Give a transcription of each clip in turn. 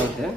상태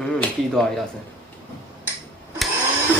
음, 기도 아이라세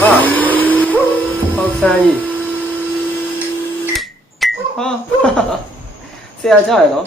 아! 황산이 아! 세야지 않아?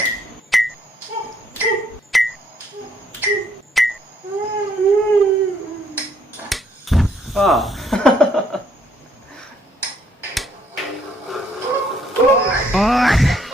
아!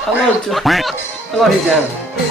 한번 좀, 한번 이제.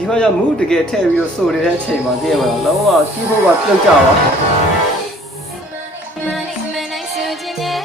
ဒီမှာကျမူတကယ်ထည့်ပြီးတော့စိုးနေတဲ့အချိန်မှာသိရမှာတော့လုံးဝကြီးဖို့ကပြုတ်ကြပါ money man I search in it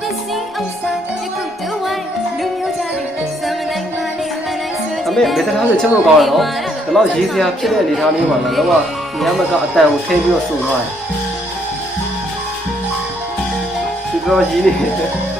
This thing outside you could do why look new daddy seven nine money man I search အမေမေတ္တာဆိုချက်လို့ကောင်းတယ်နော်ဒီလောက်ရေးစရာဖြစ်တဲ့အနေအထားမျိုးမှာလည်းလုံးဝညမကအတန်ကိုထည့်ပြီးတော့စိုးသွားတယ်ဒီတော့ရေးနေတယ်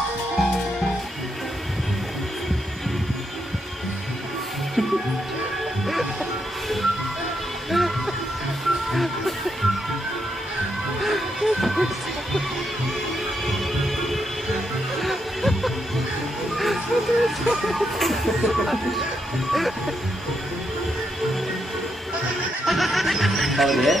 가운데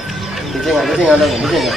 무징아 무징아 나고 무징아.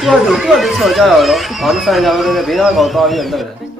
뚜아도 뚜아도 쳐자 안 살자 그러는데 매나가 어떠하게 된다 그래.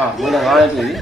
ဟာမင်းလည်းငားလည်းတွေ့ပြီ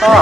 ဟာ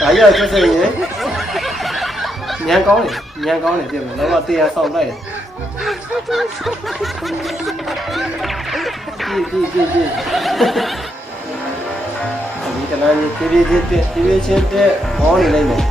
ဒါရကျစရင်ညံကောင်းတယ်ညံကောင်းတယ်ပြင်မလောကတရားဆောင်လိုက်တယ်ကြည့်ကြည့်ကြည့်ကြည့်ဒီကနေ့ဖြည်းဖြည်းချင်းတက်ဖြည်းဖြည်းချင်းတက်ဟောနေလိုက်မယ်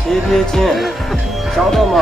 ဖြည်းဖြည်းချင်းရှောင်းတော့မှ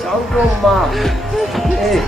ရှောင်းတော့မှအေး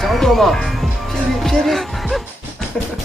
ရှောင်းတော့မှ ဖြည်းဖြည်းဖြည်းဖြည်း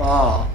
哇！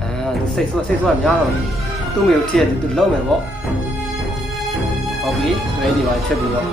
အဲစိတ်ဆိုးစိတ်ဆိုးကများတော့သူ့မျိုးထည့်တယ်သူလုံးမယ်ပေါ့ဟုတ်ပြီမဲဒီပါချက်ပြီးတော့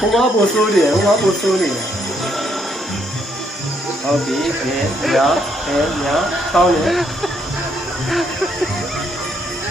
ဟိုမပို့ဆိုးတယ်ဟိုမပို့ဆိုးတယ်ဟုတ်ပြီခဲညာခဲညာချောင်းနေ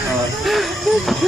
အာ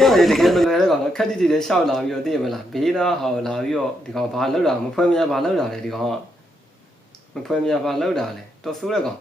အဲ့ဒီတကယ်မလွယ်တဲ့ကောင်ကခက်တိတိလေးရှောက်လာပြီးတော့သိရမလားဘေးသားဟာလာပြီးတော့ဒီကောင်ဘာလောက်တာမဖွဲမရဘာလောက်တာလဲဒီကောင်ကမဖွဲမရဘာလောက်တာလဲတော်ဆိုးတဲ့ကောင်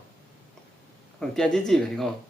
Còn tia chứ gì phải ờ, không?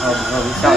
Không, không, sao.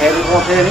Thế đi, không thế đi.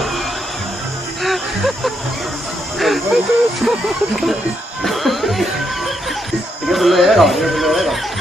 Cái phần lê hết rồi, cái phần lê hết rồi.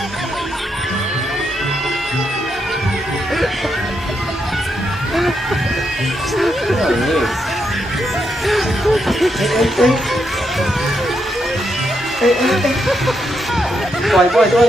ปล่อยปล่อยด้วย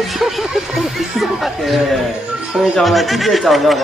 เอ้これじゃあなちじえちゃんなの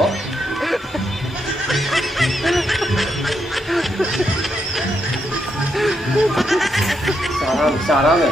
シャラメ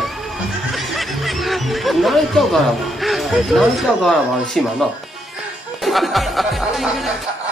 シャ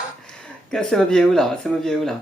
xí mà nó cái xem ပြေ u là xem ပြေ u là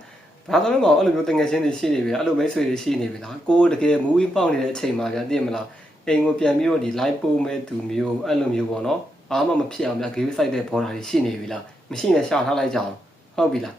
ဒါဆိုတော့အဲ့လိုမျိုးတငယ်ချင်းတွေရှိနေပြီအဲ့လိုမိတ်ဆွေတွေရှိနေပြီလားကိုတကယ်မူဗီပေါက်နေတဲ့အချိန်မှာဗျာသိမလားအိမ်ကိုပြန်ပြီးတော့ဒီ live ပို့မဲ့သူမျိုးအဲ့လိုမျိုးပေါ့နော်အားမမဖြစ်အောင်ဗျာ game site တဲ့ဘော်ဒါတွေရှိနေပြီလားမရှိရင်ရှာထားလိုက်ကြအောင်ဟုတ်ပြီလား